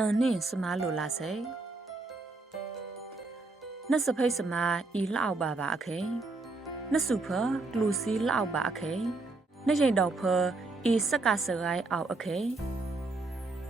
အန်နှင့်စမားလိုလာစေနတ်စဖိတ်စမားဤလောက်ပါပါအခဲနတ်စုဖကလူစီလောက်ပါအခဲနတ်ရင်တော်ဖဤစက္ကစရိုင်းအောင်အခဲ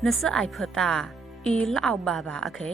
နစအိုက်ဖတာဤလောက်ပါပါအခဲ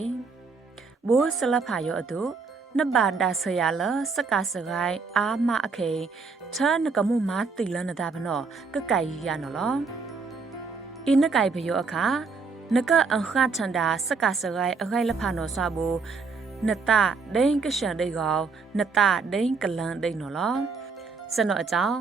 ဘိုးဆလဖာရောအတုနဘာဒါဆရာလစက္ကစရိုင်းအာမအခဲထန်ကမှုမတိလနဒါဘနောကကైရရနော်လောဤနကైဘယောအခါ နကအခတ်ချန်ဒါစကစရိုင်းအခိုင်လဖာနော်ဆွာဘူနတဒိန်ကရှန်ဒိကောနတဒိန်ကလန်ဒိနော်လောစနောအကြောင်း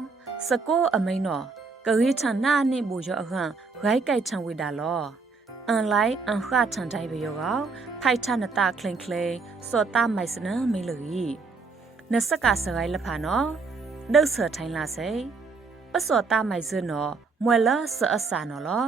စကိုအမိန်နော်ကလေးချန်နာနိဘူယောအခန့်ဂိုက်ကိုက်ချန်ဝိဒါလောအန်လိုက်အန်ခတ်ချန်တိုင်းဘယောကောဖိုက်ချနတကလင်ကလေစောတာမိုက်စနမေလူကြီးနစကစရိုင်းလဖာနော်ဒုတ်ဆထိုင်းလာစေပစောတာမိုက်စနောမွဲလာဆအဆာနော်လော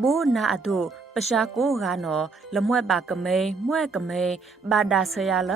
ဘူနာအတု ပရှာကိုကနော်လမွဲ့ပါကမဲမွဲ့ကမဲဘာဒါဆရာလ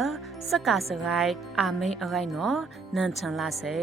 စကစရိုင်းအာမိန်အခိုင်နော်နန်ချန်လာစေ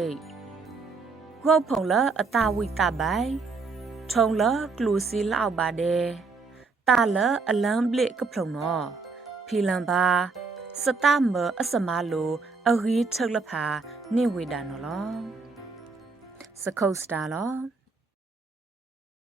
ဂေါဖုံလအတာဝိတပိုင်ထုံလကလူစီလောက်ပါတဲ့တာလအလံပလစ်ကဖုံနော်ဖီလန်ပါစတမအစမလိုအဂီချက်လဖာနိဝေဒာနော်လောစကုတ်စတာလော